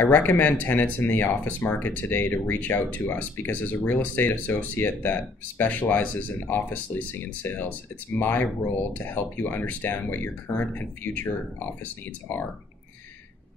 I recommend tenants in the office market today to reach out to us because, as a real estate associate that specializes in office leasing and sales, it's my role to help you understand what your current and future office needs are.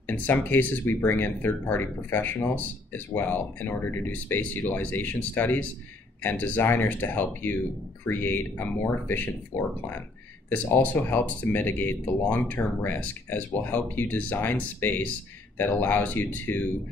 In some cases, we bring in third party professionals as well in order to do space utilization studies and designers to help you create a more efficient floor plan. This also helps to mitigate the long term risk as we'll help you design space that allows you to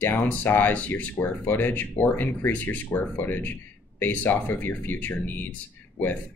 downsize your square footage or increase your square footage based off of your future needs with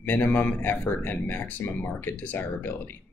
minimum effort and maximum market desirability.